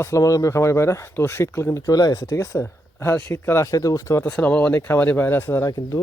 আসসালামু আলাইকুম খামারি ভাইরা। তো শীতকাল কিন্তু চলে আসে, ঠিক আছে? আর শীতকাল আসলে তো বুঝতে পারতেছেন, আমার অনেক খামারি ভাইরা আছে তারা কিন্তু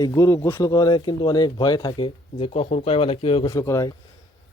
এই গরু গোসল করার কিন্তু অনেক ভয় থাকে যে কখন কয় বেলা কীভাবে গোসল করায়।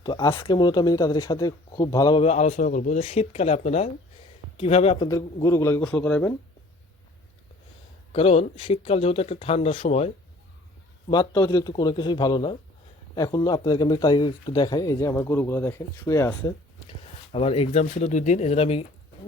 তো আজকে মূলত আমি তাদের সাথে খুব ভালোভাবে আলোচনা করব যে শীতকালে আপনারা কীভাবে আপনাদের গরুগুলোকে গোসল করাবেন। কারণ শীতকাল যেহেতু একটা ঠান্ডার সময়, মাত্রা অতিরিক্ত কোনো কিছুই ভালো না। এখন আপনাদেরকে আমি তারিখ একটু দেখাই, এই যে আমার গরুগুলো দেখেন, শুয়ে আছে। আমার এক্সাম ছিল দুই দিন, এই আমি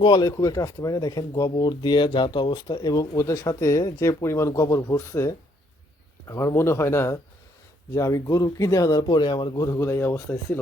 গলে খুব একটা আসতে পারি না দেখেন গোবর দিয়ে যাত অবস্থা এবং ওদের সাথে যে পরিমাণ গোবর ভরছে, আমার মনে হয় না যে আমি গরু কিনে আনার পরে আমার গরুগুলো এই অবস্থায় ছিল।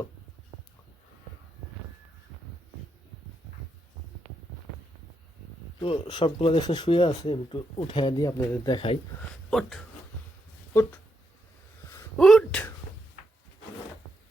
তো সবগুলো দেখে শুয়ে আছে, আমি একটু উঠে দিয়ে আপনাদের দেখাই। উঠ উঠ উঠ!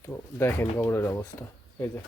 তো দেখেন গোবরের অবস্থা, এই যে।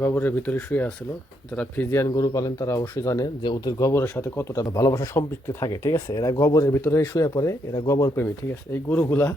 গোবরের ভিতরে শুয়ে আসলো যারা ফিজিয়ান গরু পালেন, তারা অবশ্যই জানেন যে ওদের গোবরের সাথে কতটা ভালোবাসা সম্পৃক্ত থাকে, ঠিক আছে? এরা গোবরের ভিতরে শুয়ে পড়ে, এরা গোবর প্রেমী, ঠিক আছে? এই গরুগুলা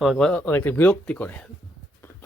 আমাকে অনেকটা বিরক্তি করে।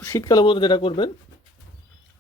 শীতকালে মূলত যেটা করবেন,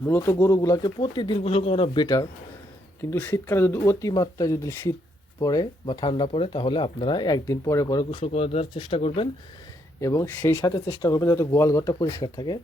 মূলত গরুগুলাকে প্রতিদিন গোসল করানো বেটার কিন্তু শীতকালে যদি অতিমাত্রায় যদি শীত পড়ে বা ঠান্ডা পড়ে, তাহলে আপনারা একদিন পরে পরে গোসল করে দেওয়ার চেষ্টা করবেন এবং সেই সাথে চেষ্টা করবেন যাতে গোয়াল ঘরটা পরিষ্কার থাকে।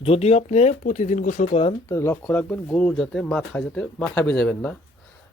যদিও আপনি প্রতিদিন গোসল করান, তাহলে লক্ষ্য রাখবেন গরুর যাতে মাথায় যাতে মাথা ভেজাবেন না।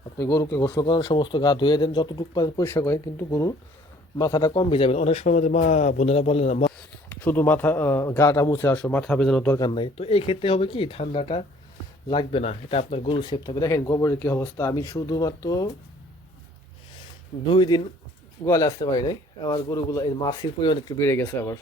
আপনি গরুকে গোসল করান, সমস্ত গা ধুয়ে দেন, যতটুকু পারেন পরিষ্কার করেন, কিন্তু গরুর মাথাটা কম ভেজাবেন। অনেক সময় আমাদের মা বোনেরা বলে না শুধু মাথা গাটা মুছে আসো, মাথা ভেজানোর দরকার নাই। তো এই ক্ষেত্রে হবে কি, ঠান্ডাটা লাগবে না, এটা আপনার গরু সেফ থাকবে। দেখেন গোবরের কী অবস্থা, আমি শুধুমাত্র দুই দিন গোয়ালে আসতে পারি নাই। আমার গরুগুলো এই মাছির পরিমাণ একটু বেড়ে গেছে আবার।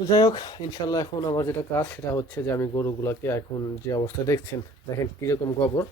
তো যাই হোক ইনশাল্লাহ এখন আমার যেটা কাজ সেটা হচ্ছে যে আমি গরুগুলোকে এখন যে অবস্থা দেখছেন, দেখেন কীরকম গোবর।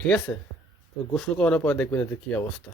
ঠিক আছে? তো গোসল করানোর পরে দেখবেন এতে কী অবস্থা।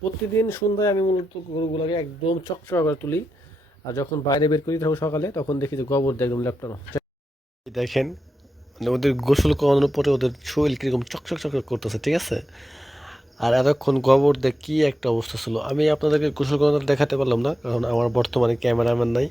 প্রতিদিন সন্ধ্যায় আমি মূলত গরুগুলোকে একদম চকচকা করে তুলি, আর যখন বাইরে বের করি তখন সকালে, তখন দেখি যে গোবর দিয়ে লেপটানো দেখেন মানে ওদের গোসল করানোর পরে ওদের শরীর কীরকম চকচক চকচক করতেছে, ঠিক আছে? আর এতক্ষণ গোবর দিয়ে কী একটা অবস্থা ছিল? আমি আপনাদেরকে গোসল দেখাতে পারলাম না, কারণ আমার বর্তমানে ক্যামেরাম্যান নাই।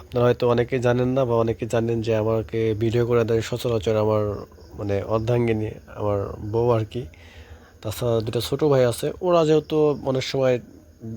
আপনারা হয়তো অনেকে জানেন না বা অনেকে জানেন যে আমাকে ভিডিও করে দেয় সচরাচর আমার মানে অর্ধাঙ্গিনী, আমার বউ আর কি। তাছাড়া দুটো ছোটো ভাই আছে, ওরা যেহেতু অনেক সময়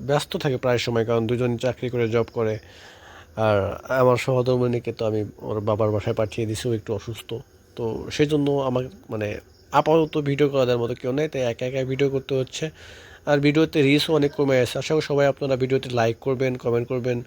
ব্যস্ত থাকে প্রায় সময়, কারণ দুজন চাকরি করে, জব করে। আর আমার সহধর্মিনীকে তো আমি ওর বাবার বাসায় পাঠিয়ে দিছি একটু অসুস্থ। তো সেই জন্য আমার মানে আপাতত ভিডিও করার মতো কেউ নেই, তাই একা একা ভিডিও করতে হচ্ছে। আর ভিডিওতে রিচও অনেক কমে আসছে আশা করি সবাই আপনারা ভিডিওতে লাইক করবেন কমেন্ট করবেন।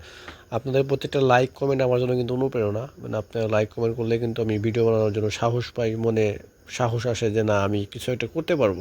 আপনাদের প্রত্যেকটা লাইক কমেন্ট আমার জন্য কিন্তু অনুপ্রেরণা। মানে আপনারা লাইক কমেন্ট করলে কিন্তু আমি ভিডিও বানানোর জন্য সাহস পাই, মনে সাহস আসে যে না, আমি কিছু একটা করতে পারব।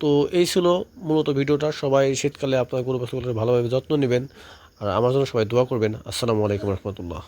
তো এই ছিল মূলত ভিডিওটা। সবাই শীতকালে আপনার গরু বাছুরগুলোর ভালোভাবে যত্ন নেবেন। আর আমার জন্য সবাই দোয়া করবেন। আসসালামু আলাইকুম রহমতুল্লাহ।